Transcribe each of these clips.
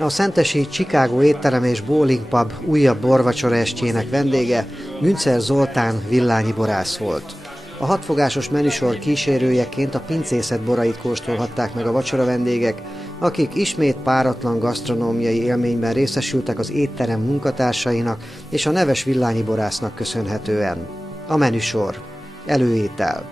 A Szentesi Chicago étterem és bowling pub újabb borvacsora estjének vendége Müncer Zoltán villányi borász volt. A hatfogásos menüsor kísérőjeként a pincészet borait kóstolhatták meg a vacsora vendégek, akik ismét páratlan gasztronómiai élményben részesültek az étterem munkatársainak és a neves villányi borásznak köszönhetően. A menüsor. Előétel.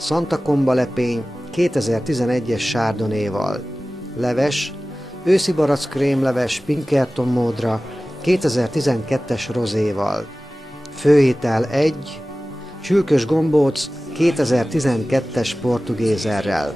Santa Comba lepény 2011-es sárdonéval. Leves, őszi barack krémleves Pinkerton módra 2012-es rozéval. Főétel 1, csülkös gombóc 2012-es portugézerrel.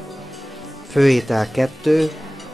Főétel 2,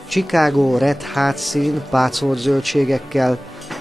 Chicago Red hátszín pácolt zöldségekkel,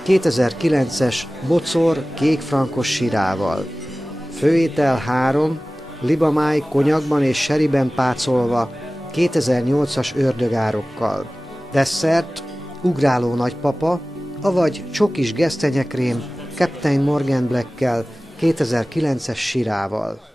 2009-es bocor kékfrankos sirával. Főétel 3, libamáj konyakban és seriben pácolva, 2008-as ördögárokkal. Desszert, ugráló nagypapa, avagy csokis gesztenyekrém Captain Morgan Blackkel 2009-es sirával.